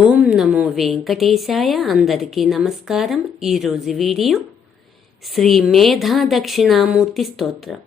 ఓం నమో వెంకటేశాయ అందరికీ నమస్కారం. ఈరోజు వీడియో శ్రీ మేధా దక్షిణామూర్తి స్తోత్రం.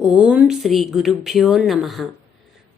ఓం శ్రీ గురుభ్యో నమ.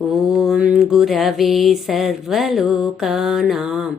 ఓం గురవే సర్వలోకానాం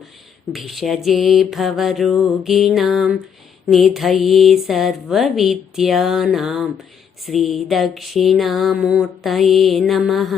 భిషజే భవరోగిణాం నిధయే సర్వవిద్యానాం శ్రీ దక్షిణామూర్తయే నమః.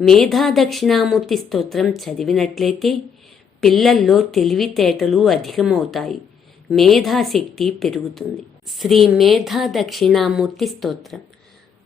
మేధా దక్షిణామూర్తి స్తోత్రం చదివినట్లయితే పిల్లల్లో తెలివితేటలు అధికమవుతాయి. మేధాశక్తి పెరుగుతుంది. శ్రీ మేధా దక్షిణామూర్తి స్తోత్రం.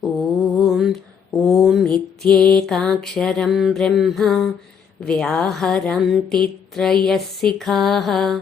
ఓం ఓమిత్యేకాక్షరం బ్రహ్మ వ్యాహరంతి త్రయశిఖాः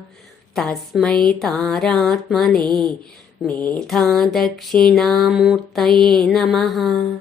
తస్మై తారాత్మనే మేధా దక్షిణామూర్తయే నమః.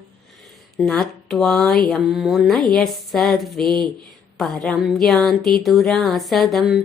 నత్వాయం మునయः సర్వే పరం యాంతి దురాసదం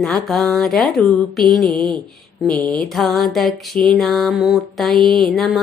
నకారూపిణే మేధాదక్షిణామూర్తయే నమ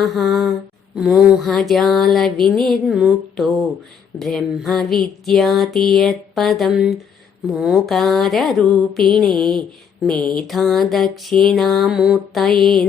మోహజాల వినిర్ముక్తో బ్రహ్మ విద్యాతి యత్పదం మోకారరూపిణే మేధా దక్షిణామూర్తయే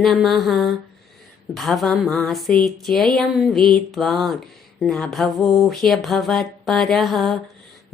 భవమాశ్రిత్యయం విద్వాన్ न भवो ह्यभवत्परः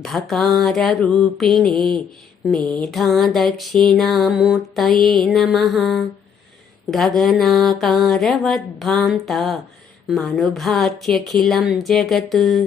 भकाररूपिणे मेधा दक्षिणामूर्तये नमः। गगनाकारवद्भान्ता मनुभात्यखिलं जगत्।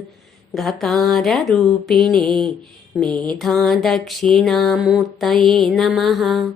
गकाररूपिणे मेधा दक्षिणामूर्तये नमः।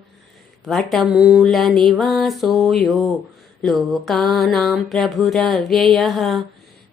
वटमूलनिवासो यो लोकानां प्रभुरव्ययः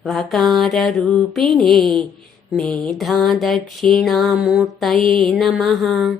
वकाररूपिणे मेधा दक्षिणामूर्तये नमः।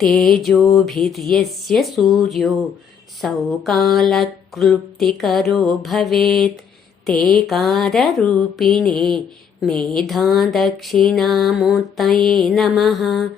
तेजोभिर्यस्य सूर्यो सौकालक्लृप्तिकरो भवेत्। ते काररूपिणे मेधा दक्षिणामूर्तये नमः।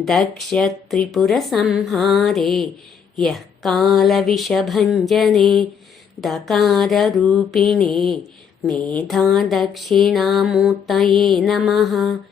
दक्षत्रिपुरसंहारे यः कालविषभञ्जने दकाररूपिणे मेधा दक्षिणामूर्तये नमः।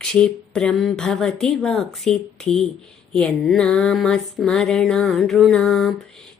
क्षिप्रं भवति वाक्सिद्धि यन्नामस्मरणानृणां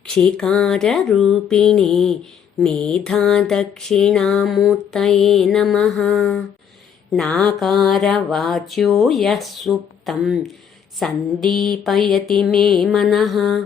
क्षिकाररूपिणे मेधा दक्षिणामूर्तये नमः। नाकारवाच्यो यः सुप्तं सन्दीपयति मे मनः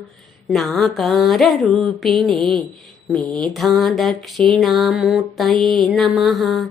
नाकाररूपिणे मेधा दक्षिणामूर्तये नमः।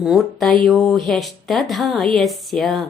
मूर्तयो ह्यष्टधायस्य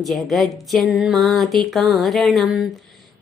जगज्जन्मादिकारणं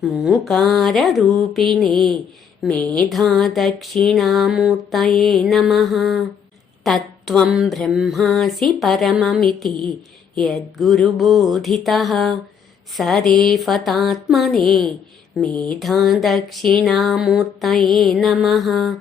मूकाररूपिणे मेधा दक्षिणामूर्तये नमः। तत्त्वं ब्रह्मासि परममिति यद्गुरुबोधितः। सरेफतात्मने मेधा दक्षिणामूर्तये नमः।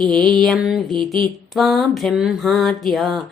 येयं विदित्वा ब्रह्माद्या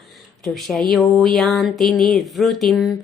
ऋषयो यान्ति निर्वृतिम्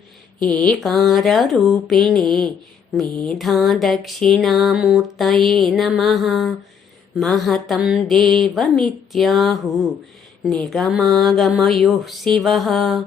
एकाररूपिणे मेधा दक्षिणामूर्तये नमः। महतं देवमित्याहु निगमागमयोः शिवः।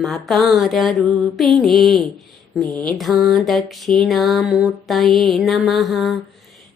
मकाररूपिणे मेधा दक्षिणामूर्तये नमः।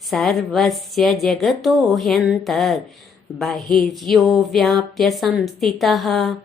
सर्वस्य जगतो ह्यन्तर्बहिर्यो व्याप्य संस्थितः।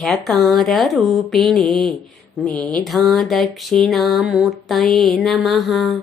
ह्यकाररूपिणे मेधा दक्षिणामूर्तये नमः।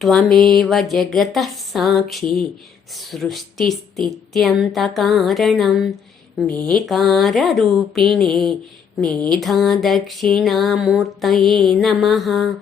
त्वमेव जगतः साक्षी सृष्टिस्थित्यन्तकारणं मेकाररूपिणे मेधा दक्षिणामूर्तये नमः।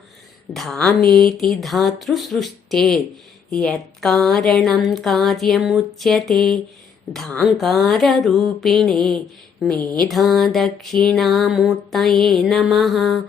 धामेति धातृसृष्टेर्यत्कारणं कार्यमुच्यते। धाङ्काररूपिणे मेधा दक्षिणामूर्तये नमः।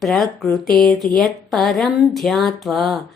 प्रकृतेर्यत्परं ध्यात्वा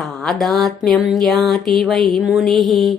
तादात्म्यं याति वै मुनिः।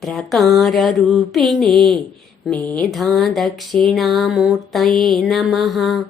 प्रकाररूपिणे मेधा दक्षिणामूर्तये नमः।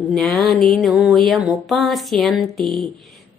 ज्ञानिनोऽयमुपास्यन्ति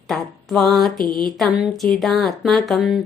तत्त्वातीतं चिदात्मकं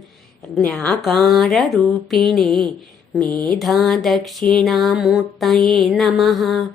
ज्ञाकाररूपिणे मेधा दक्षिणामूर्तये नमः।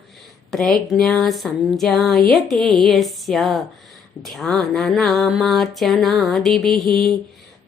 प्रज्ञा सञ्जायते यस्य ध्याननामार्चनादिभिः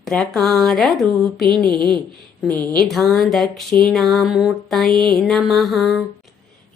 प्रकाररूपिणे मेधादक्षिणामूर्तये नमः।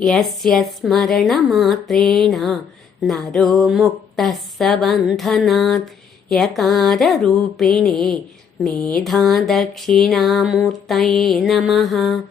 यस्य स्मरणमात्रेण नरो मुक्तः स बन्धनात् यकाररूपिणे मेधादक्षिणामूर्तये नमः।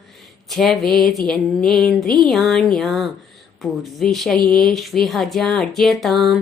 छवेर्यन्नेन्द्रियाण्या पूर्विषयेष्विह जाड्यतां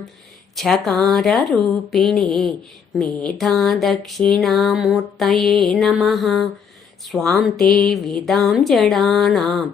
छकाररूपिणे मेधादक्षिणामूर्तये नमः। स्वां ते विदां जडानां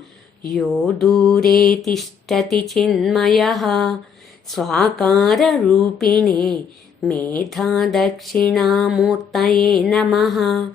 यो दूरे तिष्ठति चिन्मयः। स्वाकाररूपिणे मेधादक्षिणामूर्तये नमः।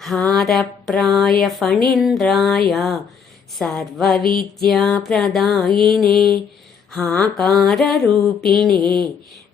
हारप्रायफणीन्द्राय सर्वविद्याप्रदायिने हाकाररूपिणे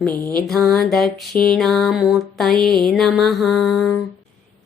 मेधादक्षिणामूर्तये नमः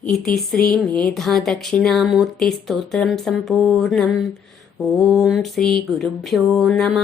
इति श्रीमेधादक्षिणामूर्तिस्तोत्रं सम्पूर्णम् ॐ శ్రీగురుభ్యో నమ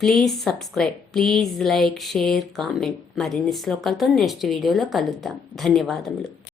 please subscribe please like share comment మరిన్ని శ్లోకాలతో నెక్స్ట్ వీడియోలో కలుద్దాం ధన్యవాదములు